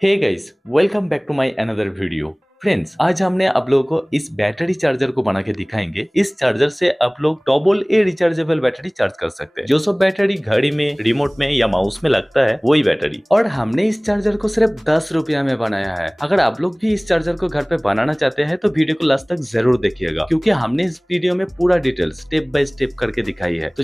Hey guys welcome back to my another video friends आज हमने आप लोगों को इस बैटरी चार्जर को बना के दिखाएँगे। इस चार्जर से आप लोग double A rechargeable battery charge कर सकते हैं। जो सब बैटरी घड़ी में रिमोट में या माउस में लगता है, वही बैटरी और हमने इस चार्जर को सिर्फ़ दस रुपया में बनाया है। अगर आप लोग भी इस चार्जर को घर पे बनाना चाहते हैं तो वीडियो को लास्ट तक ज़रूर देखिएगा। क्योंकि हमने इस वीडियो में पूरा डिटेल स्टेप बाय स्टेप करके दिखाई है। तो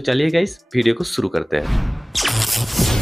चलिएगा इस वीडियो को शुरू करते हैं।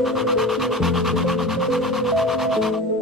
Thank you.